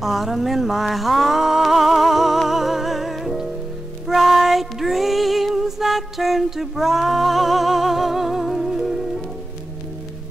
Autumn in my heart, bright dreams that turn to brown.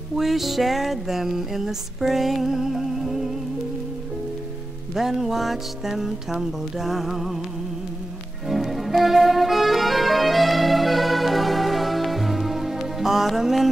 We shared them in the spring, then watched them tumble down.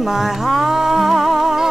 My heart,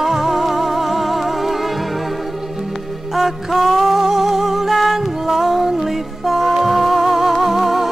a cold and lonely fall,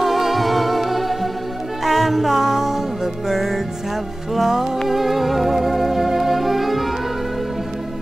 and all the birds have flown.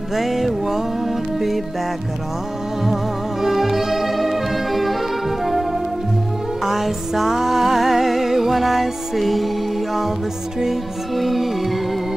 They won't be back at all. I sigh when I see all the streets we knew.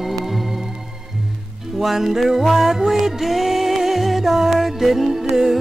Wonder what we did or didn't do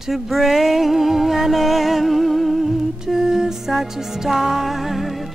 to bring an end to such a start.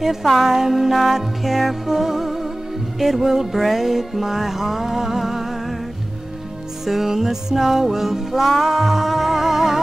If I'm not careful, it will break my heart. Soon the snow will fly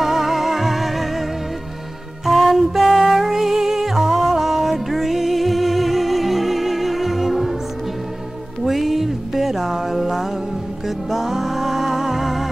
goodbye.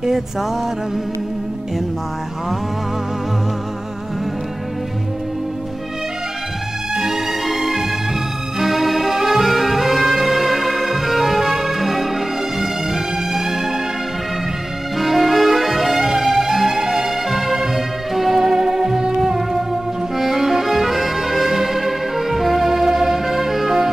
It's autumn in my heart.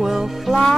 Will fly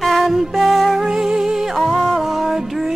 and bury all our dreams.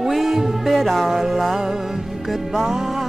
We've bid our love goodbye.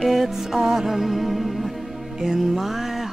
It's autumn in my